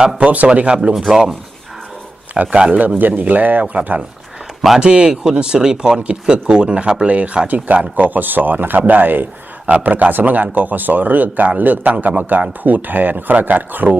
ครับพบสวัสดีครับลุงพร้อม อากาศเริ่มเย็นอีกแล้วครับท่าน มาที่คุณสิริพรกิจเกื้อกูลนะครับเลขาธิการกคสนะครับได้อประกาศสำนักงานกคสเรื่องการเลือกตั้งกรรมการผู้แทนข้าราชการครู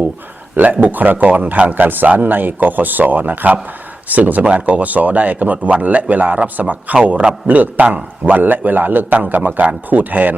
และบุคลากรทางการศึกษาในกคสนะครับซึ่งสำนักงานกกสได้กำหนดวันและเวลารับสมัครเข้ารับเลือกตั้ง วันและเวลาเลือกตั้งกรรมการผู้แทน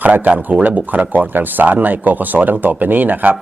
ข้าราชการครูและบุคลากรการศึกษาในกกสดังต่อไปนี้นะครับ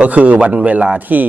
ก็คือวันเวลาที่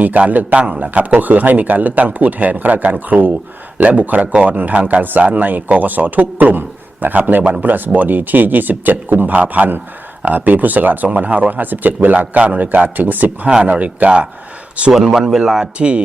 มีการเลือกตั้งนะครับ ก็คือให้มีการเลือกตั้งผู้แทนข้าราชการครู และบุคลากรทางการศึกษาในกกสทุกกลุ่มนะครับในวันพฤหัสบดีที่ 27 กุมภาพันธ์ปีพุทธศักราช 2557 เวลา 9 นาฬิกาถึง 15 นาฬิกา ส่วนวันเวลาที่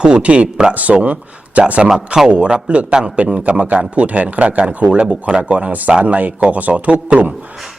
ผู้ที่ประสงค์จะสมัครเข้ารับเลือกตั้งเป็นกรรมการผู้แทนข้าราชการครู และบุคลากรทางการศึกษาในกกสทุกกลุ่ม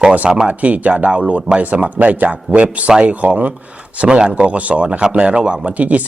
ก็สามารถที่จะดาวน์โหลดใบสมัครได้จากเว็บไซต์ของสำนักงานกกสนะครับในระหว่างวันที่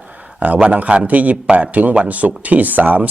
28 วันอังคารที่ 28 ถึงวันศุกร์ที่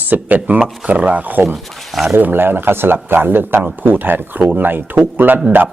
31 มกราคม เริ่มแล้วนะครับสลับการเลือกตั้งผู้แทนครูในทุกระดับ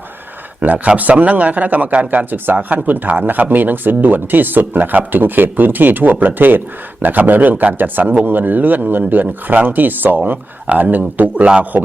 นะครับสำนักงานคณะกรรมการการศึกษาขั้นพื้นฐานนะครับมีหนังสือด่วนที่สุดนะครับถึงเขตพื้นที่ทั่วประเทศนะครับในเรื่องการจัดสรรวงเงินเลื่อนเงินเดือนครั้งที่2อ่า1ตุลาคม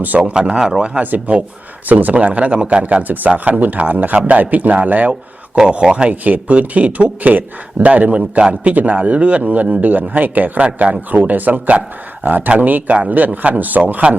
2556 ซึ่งสำนักงานคณะกรรมการการศึกษาขั้นพื้นฐานนะครับ ได้พิจารณาแล้วก็ขอให้เขตพื้นที่ทุกเขตได้ดำเนินการพิจารณาเลื่อนเงินเดือน ให้แก่ข้าราชการครูในสังกัดอ่าทั้งนี้การเลื่อนขั้น 2 ขั้น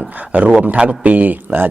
รวมทั้งปี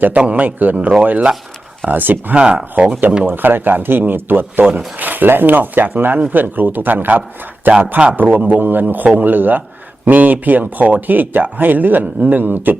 จะต้องไม่เกินร้อยละ15 ของจำนวนข้าราชการที่มีตัวตน และนอกจากนั้นเพื่อนครูทุกท่านครับ จากภาพรวมวงเงินคงเหลือ มีเพียงพอที่จะให้เลื่อน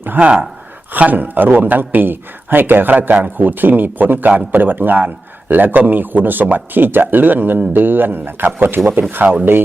1.5 ขั้นรวมทั้งปี ให้แก่ข้าราชการครูที่มีผลการปฏิบัติงาน และก็มีคุณสมบัติที่จะเลื่อนเงินเดือนนะครับก็ถือว่าเป็นข่าวดี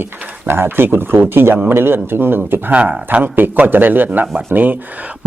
นะฮะที่คุณครูที่ยังไม่ได้เลื่อนถึง 1.5 ทั้งปีก็จะได้เลื่อนณบัดนี้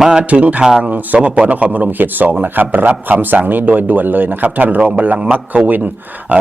มาถึงทางสพปนครพนมเขต2นะครับรับคำสั่งนี้โดยด่วนเลยนะครับท่านรองบัลลังก์มัคควิน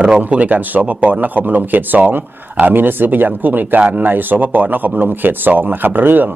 รองผู้บริการสพปนครพนมเขต2มีหนังสือไปยังผู้บริการในสพปนครพนมเขต2นะครับเรื่อง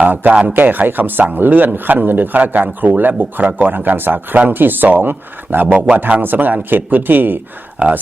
อการแก้ไขคำสั่งเลื่อนขั้นเงินเดือนข้าราชการครู และบุคลากรทางการศึกษาครั้งที่2นะบอกว่าทางสำนักงานเขตพื้นที่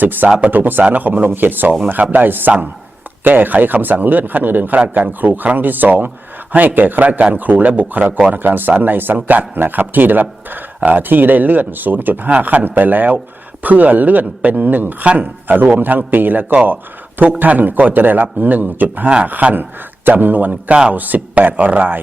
ศึกษาประถมศึกษานครพนมเขต2นะครับได้สั่งแก้ไขคำสั่งเลื่อนขั้นเงินเดือนข้าราชการครูครั้งที่ 2 ให้แก่ข้าราชการครูและบุคลากรทางการศึกษาในสังกัดนะครับที่ได้รับที่ได้เลื่อน 0.5 ขั้นไปแล้ว เพื่อเลื่อนเป็น 1 ขั้นรวมทั้งปีแล้วก็ทุกท่านก็จะได้รับ 1.5 ขั้นจำนวน 98 ราย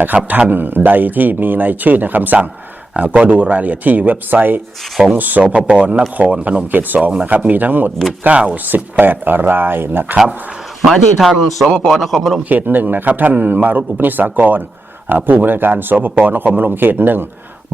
นะครับท่านใดที่มีในชื่อในคำสั่ง ก็ดูรายละเอียดที่เว็บไซต์ของสพปนครพนมเขต2นะครับ มีทั้งหมดอยู่ 98 รายนะครับ มาที่ทางสพปนครพนมเขตหนึ่งนะครับ ท่านมารุตอุปนิสากร ผู้บริการสพปนครพนมเขตหนึ่ง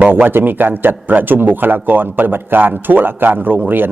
บอกว่าจะมีการจัดประชุมบุคลากรปฏิบัติการธุรการโรงเรียน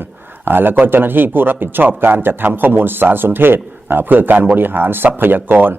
แล้วก็เจ้าหน้าที่ผู้รับผิดชอบการจัดทำข้อมูลสารสนเทศ เพื่อการบริหารทรัพยากร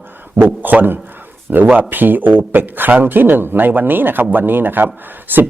บุคคล หรือว่า PO เป็กครั้งที่ 1 ในวันนี้นะครับวันนี้นะครับ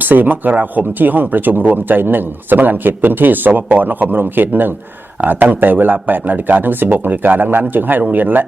14 มกราคมที่ห้องประชุมรวมใจ 1สำนักงานเขตพื้นที่สพปนครพนมเขต1อ่าตั้งแต่เวลา 8 นาฬิกาถึง 16 นาฬิกาดังนั้น จึงให้โรงเรียนและ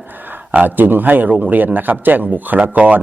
จึงให้โรงเรียนนะครับ แจ้งบุคลากร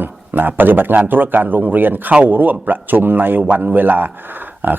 ปฏิบัติงานธุรการโรงเรียนเข้าร่วมประชุมในวันเวลา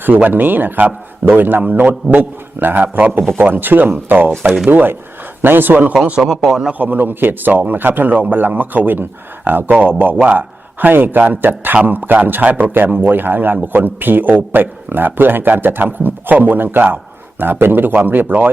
คือวันนี้นะครับ โดยนำโน้ตบุ๊กนะครับพร้อมอุปกรณ์เชื่อมต่อไปด้วย ในส่วนของสพปนครพนมเขต2นะครับท่านรองบัลลังก์มัคควิน ก็บอกว่าให้การจัดทำการใช้โปรแกรมบริหารงานบุคคล POPEC นะเพื่อให้การจัดทำข้อมูลดังกล่าวนะเป็นไปด้วยความเรียบร้อย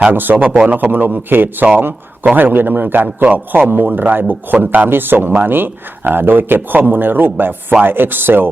ทางสพปนครพนมเขต 2 ก็ให้โรงเรียนดำเนินการกรอกข้อมูลรายบุคคลตามที่ส่งมานี้ โดยเก็บข้อมูลในรูปแบบไฟล์ Excel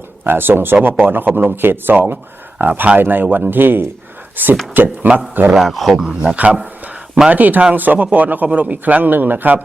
ส่งสพปนครพนมเขต 2 ภายในวันที่ 17 มกราคมนะครับ มาที่ทางสพปนครพนมอีกครั้งหนึ่งนะครับ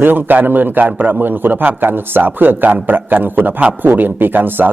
เรื่องของการดำเนินการประเมินคุณภาพการศึกษาเพื่อการประกันคุณภาพผู้เรียนปีการศึกษา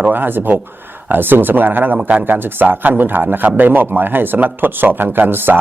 2556อ่าซึ่งสำนักงานคณะกรรมการการศึกษาขั้นพื้นฐานนะครับได้มอบหมายให้สำนักทดสอบทางการศึกษา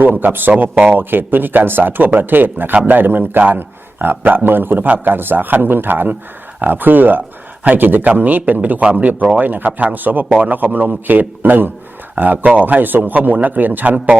ร่วมกับสพปเขตพื้นที่การศึกษาทั่วประเทศนะครับได้ดำเนินการประเมินคุณภาพการศึกษาขั้นพื้นฐาน เพื่อให้กิจกรรมนี้เป็นไปด้วยความเรียบร้อยนะครับทางสพปนครพนมเขตหนึ่งก็ให้ส่งข้อมูลนักเรียนชั้นป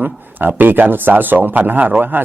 .3 ปีการศึกษา 2556อ่า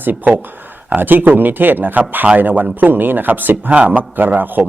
ที่กลุ่มนิเทศนะครับภายในวันพรุ่งนี้นะครับ 15 มกราคม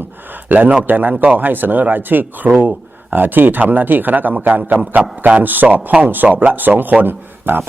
และนอกจากนั้นก็ให้เสนอรายชื่อครูที่ทำหน้าที่คณะกรรมการกำกับการสอบห้องสอบละ 2 คน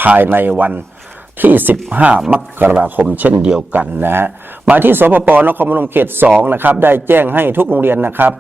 ภายในวันที่ 15 มกราคมเช่นเดียวกันนะฮะ มาที่สพปนครพนมเขต 2 นะครับ ได้แจ้งให้ทุกโรงเรียนนะครับ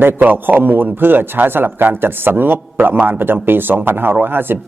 ได้กรอกข้อมูลเพื่อใช้สำหรับการจัดสรรงบประมาณประจำปี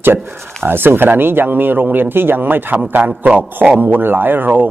2557 ซึ่งขณะนี้ยังมีโรงเรียนที่ยังไม่ทำการกรอกข้อมูลหลายโรง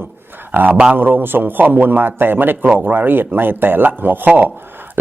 บางโรงส่งข้อมูลมาแต่ไม่ได้กรอกรายละเอียดในแต่ละหัวข้อ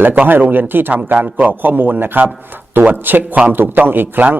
และก็ให้โรงเรียนที่ทำการกรอกข้อมูลนะครับ ตรวจเช็คความถูกต้องอีกครั้ง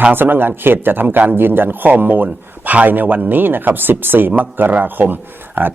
ทางสำนักงานเขตจะทำการยืนยันข้อมูลภายในวันนี้นะครับ 14 มกราคม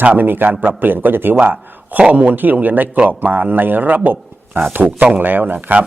ถ้าไม่มีการปรับเปลี่ยนก็จะถือว่าข้อมูลที่โรงเรียนได้กรอกมาในระบบถูกต้องแล้วนะครับ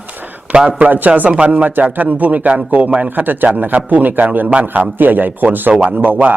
ฝากประชาสัมพันธ์มาจากท่านผู้ในวยการโกแมนคัตจันนะครับ ผู้ในวยการเรียนบ้านขามเตี้ยใหญ่พลสวรรค์บอกว่า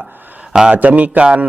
จะมีการ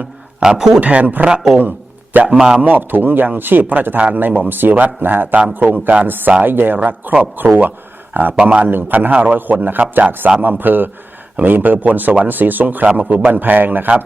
ผู้แทนพระองค์จะมามอบถุงยังชีพพระราชทานในหม่อมซีรัตน์นะฮะตามโครงการสายใยรักครอบครัวประมาณ 1,500 คนนะครับจาก 3 อำเภอมีอำเภอพลสวรรค์ศรีสงครามอำเภอบ้านแพงนะครับ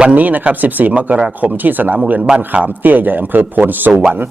วันนี้นะครับ 14 มกราคมที่สนามโรงเรียนบ้านขามเตี้ยใหญ่อำเภอพลสวรรค์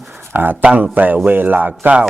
ตั้งแต่เวลา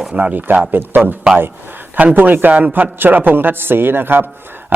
9 นาฬิกาเป็นต้นไป ท่านผู้ในการพัชรพงษ์ทัศศรีนะครับ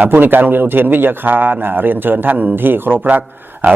ผู้ในการโรงเรียนอุเทนวิทยาคารเรียนเชิญท่านที่ครพรัก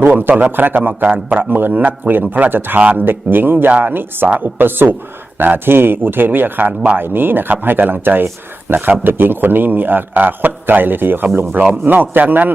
ร่วมต้อนรับคณะกรรมการประเมินนักเรียนพระราชทาน เด็กหญิงยานิสาอุปสุนะที่อุเทนวิทยาคารบ่ายนี้นะครับให้กำลังใจนะครับเด็กหญิงคนนี้มีอาคตไกลเลยทีเดียวครับลุงพร้อม นอกจากนั้น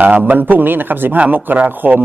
อ่าวันพรุ่งนี้นะครับ 15 มกราคม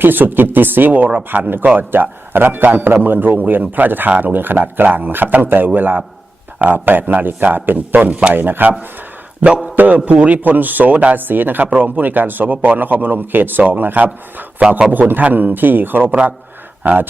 พี่สุดกิติศรีวรพันธ์ก็จะรับการประเมินโรงเรียนพระราชทานโรงเรียนขนาดกลางนะครับตั้งแต่เวลา8นาฬิกาเป็นต้นไปนะครับ ดรภูริพลโสดาศรีนะครับรองผู้ในการสปปนครพนมเขต2นะครับฝากขอบคุณท่านที่เคารพรัก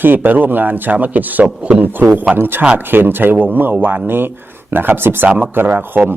ที่ไปร่วมงานชาปนกิจศพคุณครูขวัญชาติเคนชัยวงศ์เมื่อวานนี้นะครับ 13 มกราคม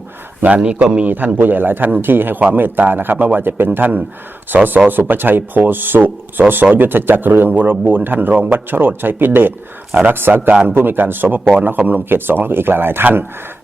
งานนี้ก็มีท่านผู้ใหญ่หลายท่านที่ให้ความเมตตานะครับ ไม่ว่าจะเป็นท่าน สสสุประชัยโพสุสสยุทธจักรเรืองวรบูรณ์ท่านรองวัชโรธชัยพิเดชรักษาการผู้มีการสปปนครพนมเขต2แล้วก็อีกหลาย ๆ ท่าน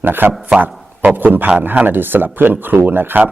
นะครับ ฝาก ขอบคุณผ่าน 5 นาทีสลับเพื่อนครูนะครับ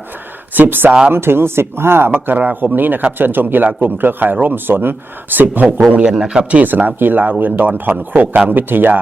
13 ถึง 15 มกราคมนี้นะครับ เชิญชมกีฬากลุ่มเครือข่ายร่มสน 16 โรงเรียนนะครับ ที่สนามกีฬาโรงเรียนดอนถ่อนโครกกลางวิทยา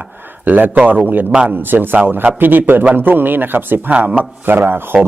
และก็โรงเรียนบ้านเสียงเซานะครับพิธีเปิดวันพรุ่งนี้นะครับ 15 มกราคม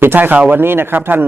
ปิดท้ายข่าววันนี้นะครับ ท่าน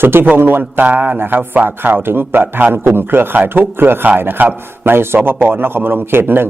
สุทธิพงษ์นวลตานะครับ ฝากข่าวถึงประธานกลุ่มเครือข่ายทุกเครือข่ายนะครับ ในสปปนครพนมเขตหนึ่ง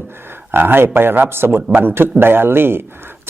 ให้ไปรับสมุดบันทึกไดอารี่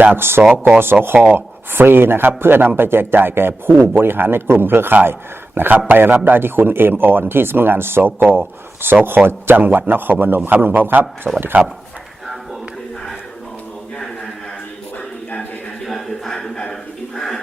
จากสกสคฟรีนะครับเพื่อนำไปแจกจ่ายแก่ผู้บริหารในกลุ่มเครือข่ายนะครับไปรับได้ที่คุณเอมออนที่สำนักงานสกสคจังหวัดนครพนมครับลุงพร้อมครับ สวัสดีครับครับผมเครือข่ายรณรงหนองย่านางานีบอกว่าจะมีการแข่งขันกีฬาเครือข่ายตั้งแต่วันที่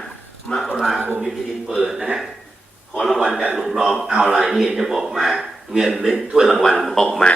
15มกราคมที่พิธีเปิดนะฮะขอรางวัลจากลุงล้อมเอาอะไรนี่จะบอกมาเงินเล่นถ้วยรางวัลออกมา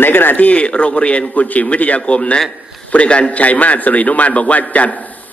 ในขณะที่โรงเรียนกุชิมวิทยาคมนะ ผู้ในการชัยมาศสรีนุมานบอกว่าจัด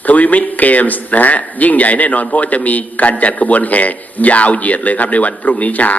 ทวิมิตรเกมส์นะฮะยิ่งใหญ่แน่นอนเพราะว่าจะมีการจัดกระบวนแห่ยาวเหยียดเลยครับในวันพรุ่งนี้เช้า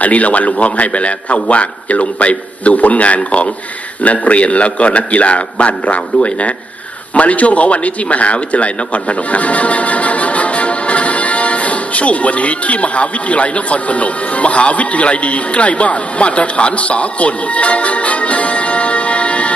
อันนี้รางวัลลุงพร้อมให้ไปแล้ว ถ้าว่างจะลงไปดูผลงานของนักเรียนแล้วก็นักกีฬาบ้านเราด้วยนะ มาในช่วงของวันนี้ที่มหาวิทยาลัยนครพนมครับ ช่วงวันนี้ที่มหาวิทยาลัยนครพนม มหาวิทยาลัยดีใกล้บ้านมาตรฐานสากล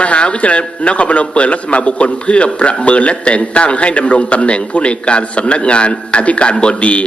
มหาวิทยาลัยนครพนมเปิดรับสมัครบุคคลเพื่อประเมินและแต่งตั้งให้ดำรงตำแหน่งผู้ในการสำนักงานอธิการบดี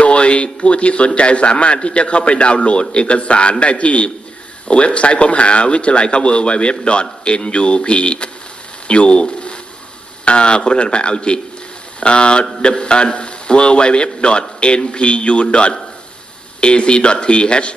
โดยผู้ที่สนใจสามารถที่จะเข้าไปดาวน์โหลดเอกสารได้ที่เว็บไซต์ของมหาวิทยาลัยครับ www.nup u อ่าขอประทานอภัยเอาอีกทีอ่า www.npu.ac.th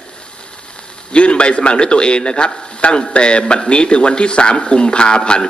ยื่นใบสมัครด้วยตัวเองนะครับ ตั้งแต่บัดนี้ถึงวันที่3กุมภาพันธ์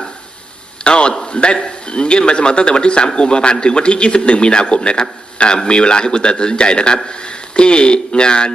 อ๋อได้ยื่นใบสมัครตั้งแต่วันที่3กุมภาพันธ์ถึงวันที่21มีนาคมนะครับอ่ามีเวลาให้คุณตัดสินใจนะครับ ที่งาน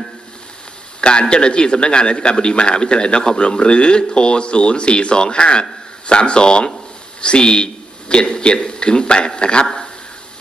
การเจ้าหน้าที่สำนักงานอธิการบดีมหาวิทยาลัยนครพนมหรือโทร 0 4 2 5 3 2 4 7 7 ถึง 8 นะครับ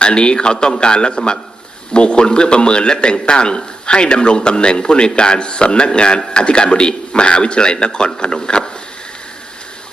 อันนี้เขาต้องการรับสมัคร บุคคลเพื่อประเมินและแต่งตั้งให้ดำรงตำแหน่งผู้ในวยการสำนักงานอธิการบดี มหาวิทยาลัยนครพนมครับ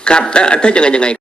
ครับแล้วถ้ายังไงยังไง